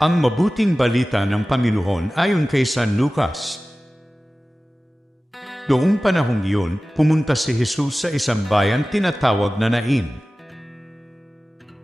Ang mabuting balita ng Panginoon ayon kay San Lucas. Noong panahong iyon, pumunta si Jesus sa isang bayan tinatawag na Nain.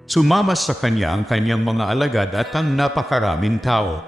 Sumama sa kanya ang kanyang mga alagad at ang napakaraming tao.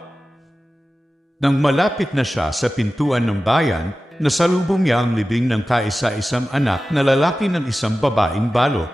Nang malapit na siya sa pintuan ng bayan, nasalubong niya ang libing ng kaisa-isang anak na lalaki ng isang babaeng balo.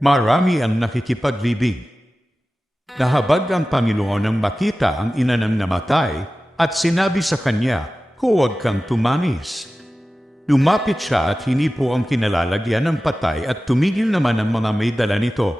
Marami ang nakikipaglibing. Nahabag ang Panginoon nang makita ang ina ng namatay at sinabi sa kanya, Huwag kang tumanis. Lumapit siya at hinipo ang kinalalagyan ng patay at tumigil naman ang mga may dala nito.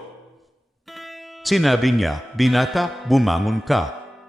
Sinabi niya, Binata, bumangon ka.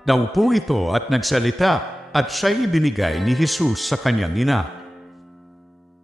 Naupo ito at nagsalita at siya'y ibinigay ni Jesus sa kanyang ina.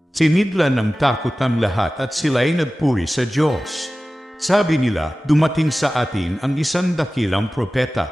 Sinidlan ng takot ang lahat at sila'y nagpuri sa Diyos. Sabi nila, dumating sa atin ang isang dakilang propeta.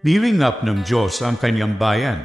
Nilingap ng Diyos ang kanyang bayan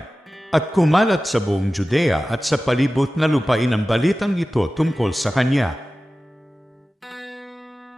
at kumalat sa buong Judea at sa palibot na lupain ang balitang ito tungkol sa kanya.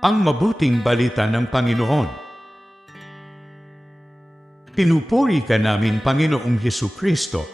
Ang mabuting balita ng Panginoon. Pinupuri ka namin, Panginoong Heso Kristo,